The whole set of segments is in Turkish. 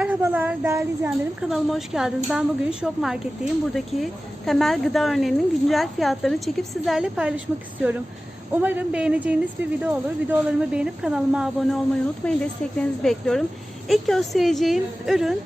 Merhabalar değerli izleyenlerim kanalıma hoş geldiniz. Ben bugün Şok Market'teyim. Buradaki temel gıda örneğinin güncel fiyatlarını çekip sizlerle paylaşmak istiyorum. Umarım beğeneceğiniz bir video olur. Videolarımı beğenip kanalıma abone olmayı unutmayın. Desteklerinizi bekliyorum. İlk göstereceğim ürün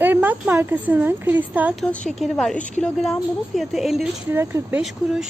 Irmak markasının kristal toz şekeri var. 3 kilogram. Bunun fiyatı 53 lira 45 kuruş.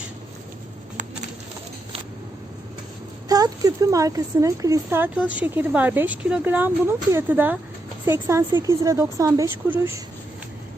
Tat küpü markasının kristal toz şekeri var 5 kilogram. Bunun fiyatı da 88 lira 95 kuruş.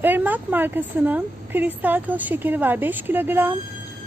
Irmak markasının kristal toz şekeri var 5 kilogram.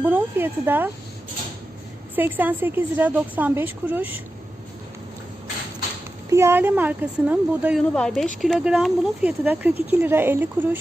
Bunun fiyatı da 88 lira 95 kuruş. Piyale markasının buğday unu var 5 kilogram. Bunun fiyatı da 42 lira 50 kuruş.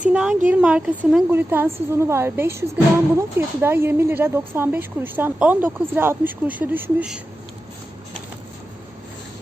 Sinangil markasının glutensiz unu var 500 gram. Bunun fiyatı da 20 lira 95 kuruştan 19 lira 60 kuruşa düşmüş.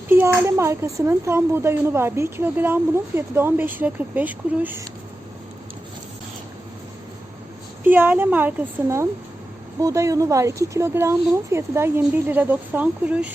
Piyale markasının tam buğday unu var 1 kilogram. Bunun fiyatı da 15 lira 45 kuruş. Piyale markasının buğday unu var 2 kilogram. Bunun fiyatı da 21 lira 90 kuruş.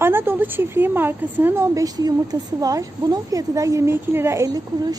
Anadolu Çiftliği markasının 15'li yumurtası var. Bunun fiyatı da 22 lira 50 kuruş.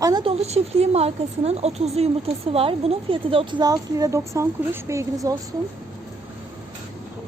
Anadolu Çiftliği markasının 30'lu yumurtası var. Bunun fiyatı da 36 lira 90 kuruş. Bilginiz olsun.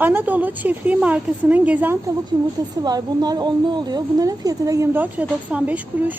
Anadolu Çiftliği markasının gezen tavuk yumurtası var. Bunlar onlu oluyor. Bunların fiyatı da 24 lira 95 kuruş.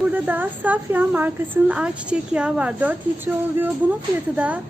Burada da Safyan markasının ayçiçek yağı var. 4 litre oluyor. Bunun fiyatı da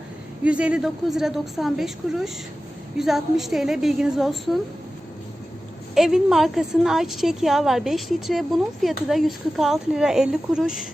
159 lira 95 kuruş. 160 TL bilginiz olsun. Evin markasının ayçiçek yağı var 5 litre. Bunun fiyatı da 146 lira 50 kuruş.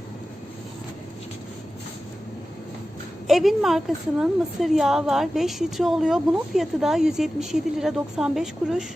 Evin markasının mısır yağı var 5 litre oluyor. Bunun fiyatı da 177 lira 95 kuruş.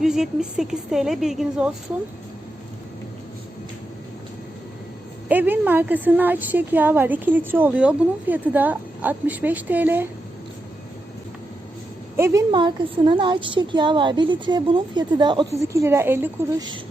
178 TL bilginiz olsun. Evin markasının ayçiçek yağı var 2 litre oluyor. Bunun fiyatı da 65 TL. Evin markasının ayçiçek yağı var 1 litre. Bunun fiyatı da 32 lira 50 kuruş.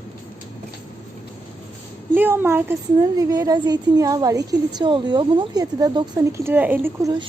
Leo markasının Riviera zeytinyağı var 2 litre oluyor. Bunun fiyatı da 92 lira 50 kuruş.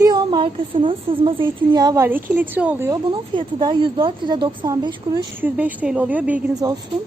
Leo markasının sızma zeytinyağı var 2 litre oluyor. Bunun fiyatı da 104 lira 95 kuruş 105 TL oluyor bilginiz olsun.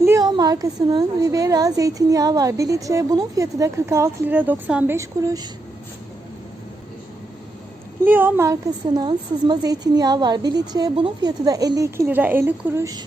Leo markasının Rivera zeytinyağı var 1 litre. Bunun fiyatı da 46 lira 95 kuruş. Leo markasının sızma zeytinyağı var 1 litre. Bunun fiyatı da 52 lira 50 kuruş.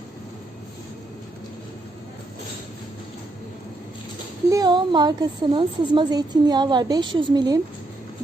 Leo markasının sızma zeytinyağı var 500 milim.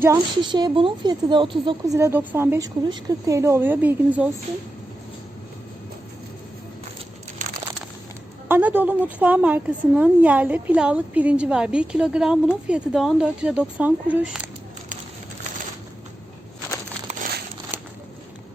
Cam şişe bunun fiyatı da 39 lira 95 kuruş 40 TL oluyor bilginiz olsun. Anadolu Mutfağı markasının yerli pilavlık pirinci var 1 kilogram bunun fiyatı da 14 lira 90 kuruş.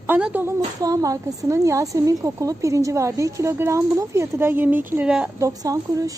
Anadolu Mutfağı markasının Yasemin kokulu pirinci var 1 kilogram bunun fiyatı da 22 lira 90 kuruş.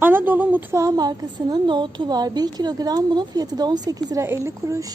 Anadolu Mutfağı markasının nohutu var. 1 kilogram. Bunun fiyatı da 18 lira 50 kuruş.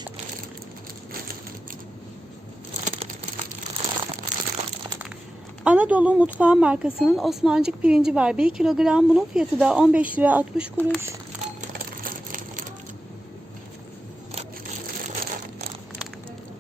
Anadolu Mutfağı markasının Osmancık pirinci var. 1 kilogram. Bunun fiyatı da 15 lira 60 kuruş.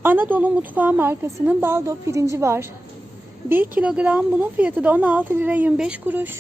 Anadolu Mutfağı markasının Baldo pirinci var. 1 kilogram. Bunun fiyatı da 16 lira 25 kuruş.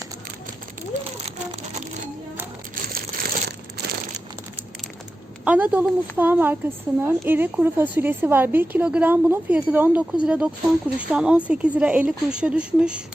Anadolu Mutfağı markasının iri kuru fasulyesi var. 1 kilogram. Bunun fiyatı da 19 lira 90 kuruştan 18 lira 50 kuruşa düşmüş.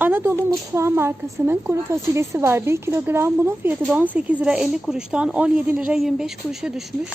Anadolu Mutfağı markasının kuru fasulyesi var. 1 kilogram. Bunun fiyatı da 18 lira 50 kuruştan 17 lira 25 kuruşa düşmüş.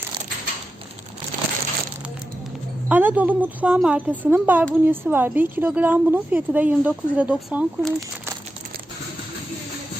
Anadolu Mutfağı markasının barbunyası var. 1 kilogram. Bunun fiyatı da 29 lira 90 kuruş.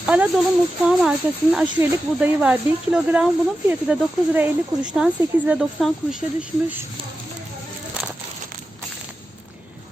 Anadolu Mutfağı markasının aşurelik buğdayı var. 1 kilogram. Bunun fiyatı da 9 lira 50 kuruştan 8 lira 90 kuruşa düşmüş.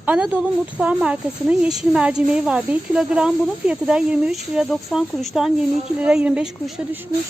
Anadolu Mutfağı markasının yeşil mercimeği var. 1 kilogram. Bunun fiyatı da 23 lira 90 kuruştan 22 lira 25 kuruşa düşmüş.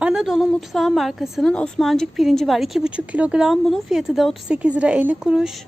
Anadolu Mutfağı markasının Osmancık pirinci var. 2,5 kilogram. Bunun fiyatı da 38 lira 50 kuruş.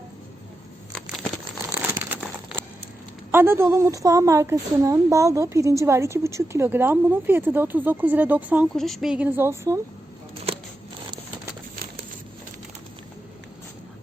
Anadolu Mutfağı markasının baldo pirinci var 2,5 kilogram. Bunun fiyatı da 39 lira 90 kuruş bilginiz olsun.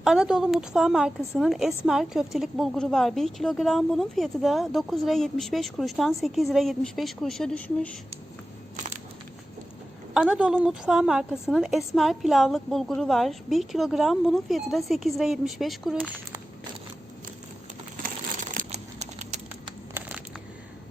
Anadolu Mutfağı markasının Esmer köftelik bulguru var 1 kilogram. Bunun fiyatı da 9 lira 75 kuruştan 8 lira 75 kuruşa düşmüş. Anadolu Mutfağı markasının Esmer pilavlık bulguru var 1 kilogram. Bunun fiyatı da 8 lira 75 kuruş.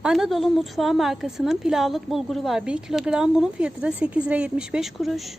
Anadolu Mutfağı markasının pilavlık bulguru var 1 kilogram. Bunun fiyatı da 8 lira 75 kuruş.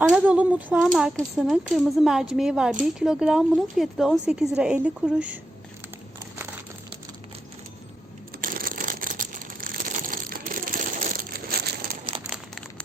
Anadolu Mutfağı markasının kırmızı mercimeği var 1 kilogram. Bunun fiyatı da 18 lira 50 kuruş.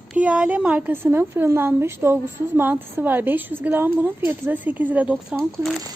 Piyale markasının fırınlanmış dolgusuz mantısı var 500 gram. Bunun fiyatı da 8 lira 90 kuruş.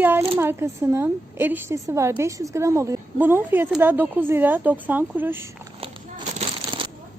Piyale markasının eriştesi var 500 gram oluyor. Bunun fiyatı da 9 lira 90 kuruş.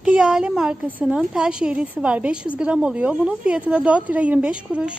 Piyale markasının tel şehrisi var 500 gram oluyor. Bunun fiyatı da 4 lira 25 kuruş.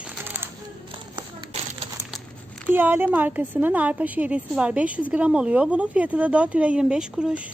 Piyale markasının arpa şehrisi var 500 gram oluyor. Bunun fiyatı da 4 lira 25 kuruş.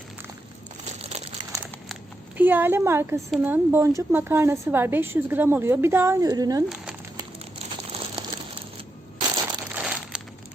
Piyale markasının boncuk makarnası var 500 gram oluyor. Bir daha aynı ürünün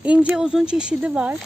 ince uzun çeşidi var.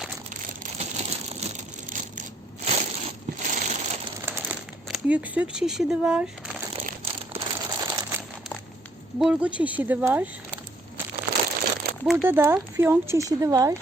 Yüksük çeşidi var. Burgu çeşidi var. Burada da fiyonk çeşidi var.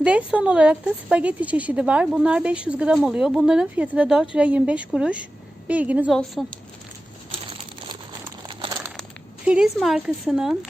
Ve son olarak da spagetti çeşidi var. Bunlar 500 gram oluyor. Bunların fiyatı da 4 lira 25 kuruş. Bilginiz olsun. Filiz markasının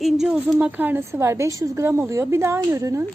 ince uzun makarnası var. 500 gram oluyor. Bir daha aynı ürünün.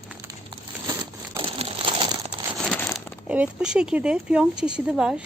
Evet bu şekilde fiyonk çeşidi var.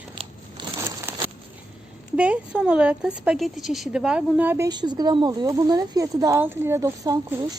Ve son olarak da spagetti çeşidi var. Bunlar 500 gram oluyor. Bunların fiyatı da 6 lira 90 kuruş.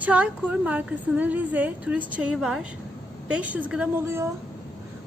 Çaykur markasının Rize turist çayı var. 500 gram oluyor.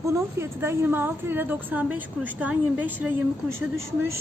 Bunun fiyatı da 26 lira 95 kuruştan 25 lira 20 kuruşa düşmüş.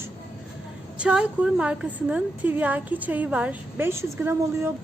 Çaykur markasının Tivyaki çayı var. 500 gram oluyor.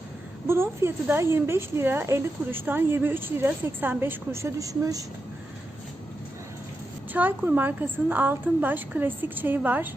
Bunun fiyatı da 25 lira 50 kuruştan 23 lira 85 kuruşa düşmüş. Çaykur markasının Altınbaş klasik çayı var.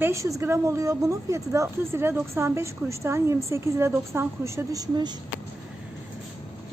500 gram oluyor. Bunun fiyatı da 30 lira 95 kuruştan 28 lira 90 kuruşa düşmüş.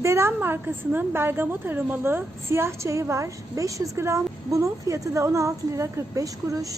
Deren markasının bergamot aromalı siyah çayı var. 500 gram. Bunun fiyatı da 16 lira 45 kuruş.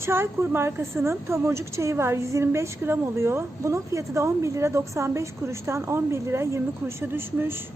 Çaykur markasının tomurcuk çayı var. 125 gram oluyor. Bunun fiyatı da 11 lira 95 kuruştan 11 lira 20 kuruşa düşmüş.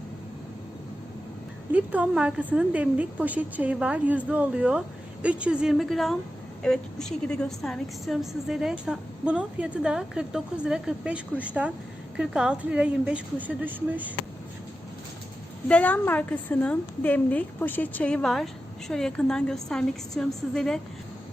Lipton markasının demlik poşet çayı var. Yüzde oluyor. 320 gram. Evet bu şekilde göstermek istiyorum sizlere. Bunun fiyatı da 49 lira 45 kuruştan 46 lira 25 kuruşa düşmüş. Deren markasının demlik poşet çayı var. Şöyle yakından göstermek istiyorum sizlere.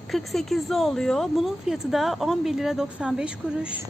48'li oluyor. Bunun fiyatı da 11 lira 95 kuruş.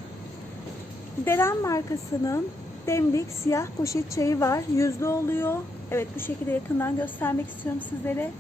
Deren markasının demlik siyah poşet çayı var. Yüzlü oluyor. Evet bu şekilde yakından göstermek istiyorum sizlere.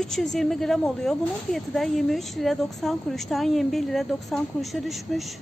320 gram oluyor. Bunun fiyatı da 23 lira 90 kuruştan 21 lira 90 kuruşa düşmüş.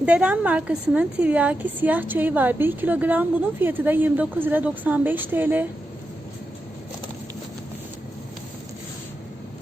Deren markasının tiryaki siyah çayı var. 1 kilogram. Bunun fiyatı da 29 lira 95 TL.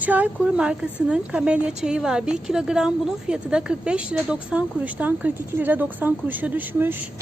Çaykur markasının kamelya çayı var. 1 kilogram. Bunun fiyatı da 45 lira 90 kuruştan 42 lira 90 kuruşa düşmüş.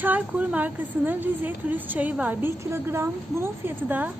Çaykur markasının Rize turist çayı var. 1 kilogram. Bunun fiyatı da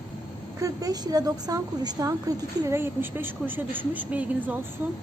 45 lira 90 kuruştan 42 lira 75 kuruşa düşmüş. Bilginiz olsun.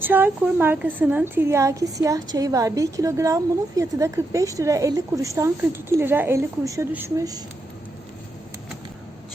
Çaykur markasının tiryaki siyah çayı var. 1 kilogram. Bunun fiyatı da 45 lira 50 kuruştan 42 lira 50 kuruşa düşmüş.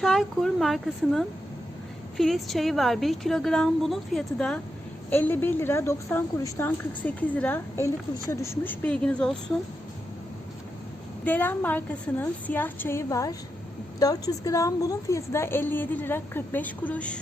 Çaykur markasının Filiz çayı var 1 kilogram. Bunun fiyatı da 51 lira 90 kuruştan 48 lira 50 kuruşa düşmüş. Bilginiz olsun. Deren markasının siyah çayı var. 400 gram. Bunun fiyatı da 57 lira 45 kuruş.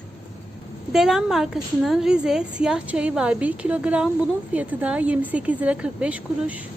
Deren markasının Rize siyah çayı var 1 kilogram. Bunun fiyatı da 28 lira 45 kuruş.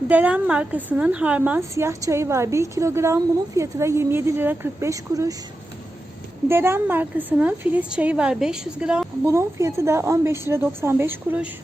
Deren markasının Harman siyah çayı var. 1 kilogram. Bunun fiyatı da 27 lira 45 kuruş. Deren markasının Filiz çayı var 500 gram. Bunun fiyatı da 15 lira 95 kuruş.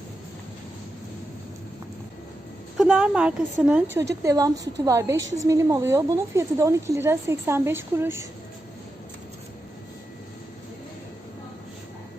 Pınar markasının çocuk devam sütü var 500 milim oluyor. Bunun fiyatı da 12 lira 85 kuruş.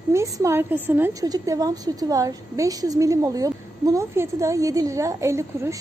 Mis markasının çocuk devam sütü var 500 milim oluyor. Bunun fiyatı da 7 lira 50 kuruş.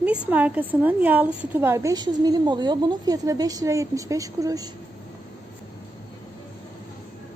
Mis markasının yağlı sütü var 500 milim oluyor. Bunun fiyatı da 5 lira 75 kuruş.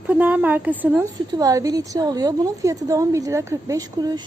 Pınar markasının sütü var 1 litre oluyor. Bunun fiyatı da 11 lira 45 kuruş.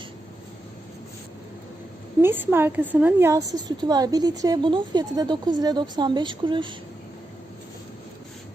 Mis markasının yağsız sütü var 1 litre. Bunun fiyatı da 9 lira 95 kuruş.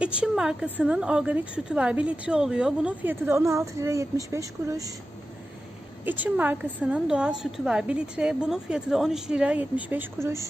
İçim markasının organik sütü var 1 litre oluyor. Bunun fiyatı da 16 lira 75 kuruş. İçim markasının doğal sütü var 1 litre. Bunun fiyatı da 13 lira 75 kuruş.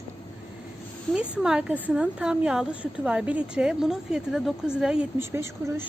Mis markasının tam yağlı sütü var 1 litre. Bunun fiyatı da 9 lira 75 kuruş.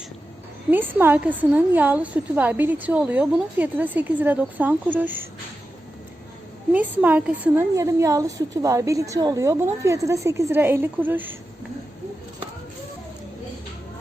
Mis markasının yağlı sütü var 1 litre oluyor. Bunun fiyatı da 8 lira 90 kuruş. Mis markasının yarım yağlı sütü var 1 litre oluyor. Bunun fiyatı da 8 lira 50 kuruş.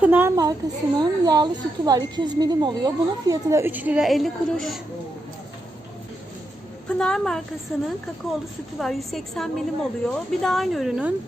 Pınar markasının yağlı sütü var 200 milim oluyor. Bunun fiyatı da 3 lira 50 kuruş. Pınar markasının kakaolu sütü var 180 milim oluyor. Bir de aynı ürünün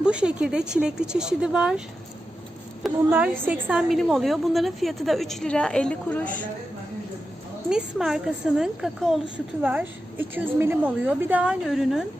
bu şekilde çilekli çeşidi var. Bunlar 180 milim oluyor. Bunların fiyatı da 3 lira 50 kuruş. Mis markasının kakaolu sütü var. 200 milim oluyor. Bir de aynı ürünün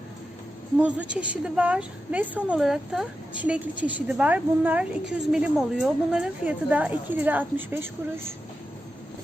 muzlu çeşidi var. Ve son olarak da çilekli çeşidi var. Bunlar 200 milim oluyor. Bunların fiyatı da 2 lira 65 kuruş.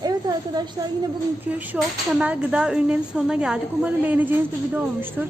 Evet arkadaşlar yine bugünkü şok temel gıda ürünlerinin sonuna geldik. Umarım beğeneceğiniz bir video olmuştur.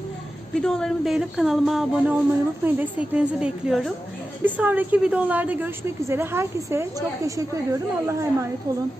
Videolarımı beğenip kanalıma abone olmayı unutmayın. Desteklerinizi bekliyorum. Bir sonraki videolarda görüşmek üzere. Herkese çok teşekkür ediyorum. Allah'a emanet olun.